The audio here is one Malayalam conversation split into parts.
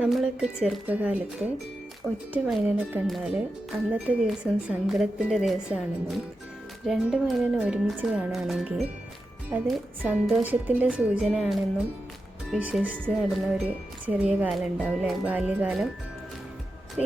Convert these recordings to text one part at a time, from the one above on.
നമ്മളൊക്കെ ചെറുപ്പകാലത്ത് ഒറ്റ മൈനനെ കണ്ടാൽ അന്നത്തെ ദിവസം സങ്കടത്തിന്റെ ദിവസമാണെന്നും രണ്ട് മൈനനെ ഒരുമിച്ച് കാണുകയാണെങ്കിൽ അത് സന്തോഷത്തിന്റെ സൂചനയാണെന്നും വിശ്വസിച്ച് നടന്ന ഒരു ചെറിയ കാലം ഉണ്ടാവില്ലേ ബാല്യകാലം.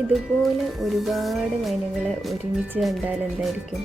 ഇതുപോലെ ഒരുപാട് മൈനകളെ ഒരുമിച്ച് കണ്ടാൽ എന്തായിരിക്കും?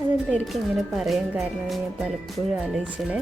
അതെന്തായിരിക്കും ഇങ്ങനെ പറയാൻ കാരണം ഞാൻ പലപ്പോഴും ആലോചിച്ചത്.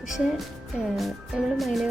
പക്ഷേ നമ്മൾ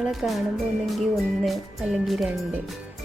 മൈനകളെ കാണുമ്പോൾ ഒന്നെങ്കിൽ ഒന്ന് അല്ലെങ്കിൽ രണ്ട്.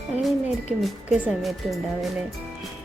അങ്ങനെ തന്നെയായിരിക്കും മിക്ക സമയത്തും ഉണ്ടാവല്ലേ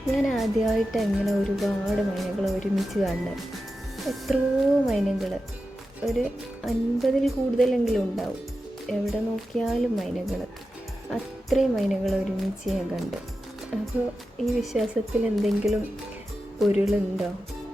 ഞാൻ ആദ്യമായിട്ട് അങ്ങനെ ഒരുപാട് മൈനകൾ ഒരുമിച്ച് കാണുന്നത് എത്രയോ മൈനകൾ ഒരു അൻപതിൽ കൂടുതലെങ്കിലും ഉണ്ടാവും. എവിടെ നോക്കിയാലും മൈനകൾ അത്രയും മൈനകൾ ഒരുമിച്ച് ഞാൻ കണ്ടു. അപ്പോൾ ഈ വിശ്വാസത്തിൽ എന്തെങ്കിലും പൊരുളുണ്ടോ?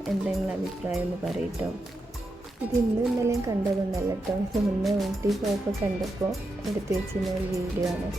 എന്തെങ്കിലും അഭിപ്രായം ഒന്ന് പറയട്ടോ. ഇത് ഇന്നും ഇന്നലെയും കണ്ടതൊന്നല്ല കേട്ടോ. ഇത് മുന്നേ ഊട്ടി പോയപ്പോൾ കണ്ടപ്പോൾ എടുത്ത് വെച്ചിരുന്ന ഒരു വീഡിയോ ആണ്.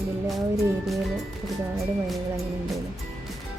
ഇതിന്റെ ആ ഒരു ഏരിയയിൽ ഒരുപാട് മൈനുകൾ അങ്ങനെ ഉണ്ടായിരുന്നു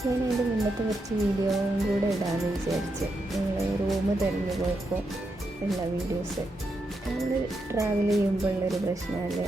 ഞാൻ അതിന്റെ മുന്നത്തെ കുറച്ച് വീഡിയോയും കൂടെ ഇടാമെന്ന് വിചാരിച്ച്. ഞങ്ങൾ റൂം തിരഞ്ഞു പോയപ്പോൾ ഉള്ള വീഡിയോസ് നമ്മൾ ട്രാവൽ ചെയ്യുമ്പോൾ ഉള്ളൊരു പ്രശ്നമല്ലേ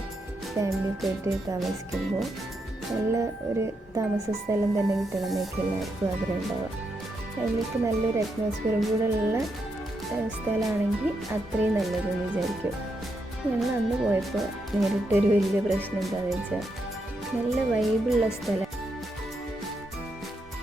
ഫാമിലിയൊക്കെ ആയിട്ട് താമസിക്കുമ്പോൾ നല്ല ഒരു താമസ സ്ഥലം തന്നെ കിട്ടണം എന്നൊക്കെ എല്ലാവർക്കും ആഗ്രഹം ഉണ്ടാവുക അതിലേക്ക് നല്ലൊരു അറ്റ്മോസ്ഫിയറും കൂടെ ഉള്ള സ്ഥലമാണെങ്കിൽ അത്രയും നല്ലതെന്ന് വിചാരിക്കും. ഞങ്ങൾ അന്ന് പോയപ്പോൾ നേരിട്ടൊരു വലിയ പ്രശ്നം എന്താണെന്ന് വെച്ചാൽ നല്ല വൈബുള്ള സ്ഥലം.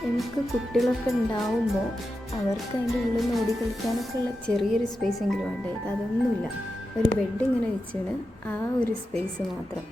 എനിക്ക് കുട്ടികളൊക്കെ ഉണ്ടാവുമ്പോൾ അവർക്ക് അതിന്റെ ഉള്ളിൽ നിന്ന് ഓടി കളിക്കാനൊക്കെ ഉള്ള ചെറിയൊരു സ്പേസ് എങ്കിലും വേണ്ടേ? അതൊന്നുമില്ല. ഒരു ബെഡ് ഇങ്ങനെ വെച്ചാണ് ആ ഒരു സ്പേസ് മാത്രം.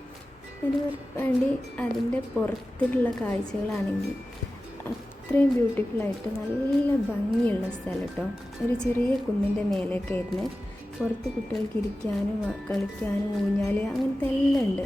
ഒരു വേണ്ടി അതിന്റെ പുറത്തുള്ള കാഴ്ചകളാണെങ്കിൽ അത്രയും ബ്യൂട്ടിഫുള്ളായിട്ട് നല്ല ഭംഗിയുള്ള സ്ഥലം കേട്ടോ ഒരു ചെറിയ കുന്നിന്റെ മേലെയൊക്കെ ആയിരുന്നു. പുറത്ത് കുട്ടികൾക്ക് ഇരിക്കാനും കളിക്കാനും ഊഞ്ഞാൽ അങ്ങനത്തെ എല്ലാം ഉണ്ട്.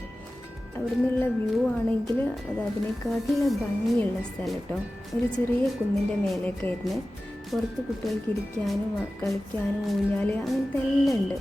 അവിടെ നിന്നുള്ള വ്യൂ ആണെങ്കിൽ അത് അതിനെക്കാട്ടിലും ഭംഗിയുള്ള സ്ഥലം കേട്ടോ ഒരു ചെറിയ കുന്നിന്റെ മേലെയൊക്കെ ആയിരുന്നു. പുറത്ത് കുട്ടികൾക്ക് ഇരിക്കാനും കളിക്കാനും ഊഞ്ഞാൽ അങ്ങനത്തെ എല്ലാം ഉണ്ട്.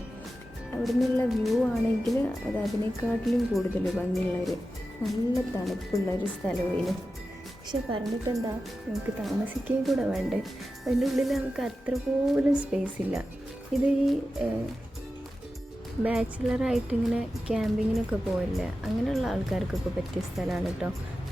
അവിടെ നിന്നുള്ള വ്യൂ ആണെങ്കിൽ അത് അതിനെക്കാട്ടിലും കൂടുതൽ ഭംഗിയുള്ളൊരു നല്ല തണുപ്പുള്ള ഒരു സ്ഥലമായിരുന്നു. പക്ഷെ പറഞ്ഞിട്ട് എന്താ നമുക്ക് താമസിക്കുകയും കൂടെ വേണ്ടേ? അതിന്റെ ഉള്ളിൽ നമുക്ക് അത്ര പോലും സ്പേസ് ഇല്ല. ഇത് ഈ ബാച്ചിലറായിട്ട് ഇങ്ങനെ ക്യാമ്പിങ്ങിനൊക്കെ പോയില്ലേ അങ്ങനെയുള്ള ആൾക്കാർക്കൊക്കെ പറ്റിയ സ്ഥലമാണ് കേട്ടോ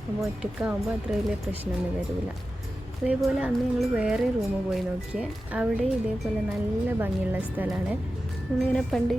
അപ്പോൾ ഒറ്റക്കാവുമ്പോൾ അത്ര വലിയ പ്രശ്നമൊന്നും വരില്ല അതേപോലെ അന്ന് ഞങ്ങൾ വേറെ റൂം പോയി നോക്കിയേ. അവിടെ ഇതേപോലെ നല്ല ഭംഗിയുള്ള സ്ഥലമാണ്. നമ്മളിങ്ങനെ പണ്ട്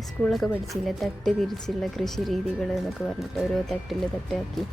സ്കൂളൊക്കെ പഠിച്ചില്ല? തട്ട് തിരിച്ചുള്ള കൃഷി രീതികൾ എന്നൊക്കെ പറഞ്ഞിട്ട് ഓരോ തട്ടിൽ തട്ടാക്കി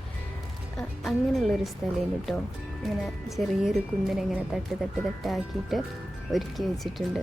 അങ്ങനെയുള്ളൊരു സ്ഥലമാണ് കേട്ടോ ഇങ്ങനെ ചെറിയൊരു കുന്നിനെ ഇങ്ങനെ തട്ട് തട്ട് തട്ടാക്കിയിട്ട് ഒരുക്കി വെച്ചിട്ടുണ്ട്.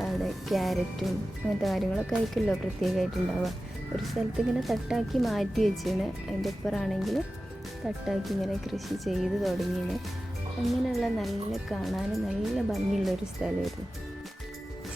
അവിടെ ക്യാരറ്റും അങ്ങനത്തെ കാര്യങ്ങളൊക്കെ ആയിരിക്കുമല്ലോ പ്രത്യേകമായിട്ടുണ്ടാവുക. ഒരു സ്ഥലത്ത് ഇങ്ങനെ തട്ടാക്കി മാറ്റി വെച്ചാണ് അതിന്റെ ഇപ്പുറാണെങ്കിൽ തട്ടാക്കി ഇങ്ങനെ കൃഷി ചെയ്ത് തുടങ്ങിയാണ് അങ്ങനെയുള്ള നല്ല കാണാൻ നല്ല ഭംഗിയുള്ളൊരു സ്ഥലമായിരുന്നു.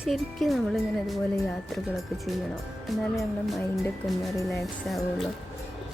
ശരിക്കും നമ്മളിങ്ങനെ അതുപോലെ യാത്രകളൊക്കെ ചെയ്യണം. എന്നാലേ നമ്മുടെ മൈൻഡൊക്കെ ഒന്ന് റിലാക്സ് ആവുള്ളൂ.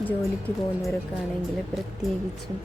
ജോലിക്ക് പോകുന്നവരൊക്കെ ആണെങ്കിൽ പ്രത്യേകിച്ചും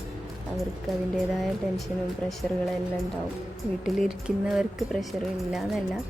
അവർക്ക് അതിന്റേതായ ടെൻഷനും പ്രഷറുകളെല്ലാം ഉണ്ടാവും. വീട്ടിലിരിക്കുന്നവർക്ക് പ്രഷർ ഇല്ല എന്നല്ല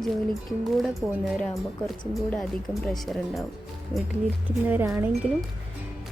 ജോലിക്കും കൂടെ പോകുന്നവരാകുമ്പോൾ കുറച്ചും കൂടെ അധികം പ്രഷർ ഉണ്ടാവും. വീട്ടിലിരിക്കുന്നവരാണെങ്കിലും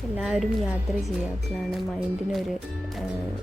എല്ലാവരും യാത്ര ചെയ്യാത്തതാണ് മൈൻഡിനൊരു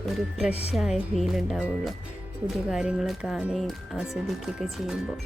ഒരു ഫ്രഷായ ഫീൽ ഉണ്ടാവുള്ളൂ. പുതിയ കാര്യങ്ങളൊക്കെ കാണുകയും ആസ്വദിക്കുകയൊക്കെ ചെയ്യുമ്പോൾ.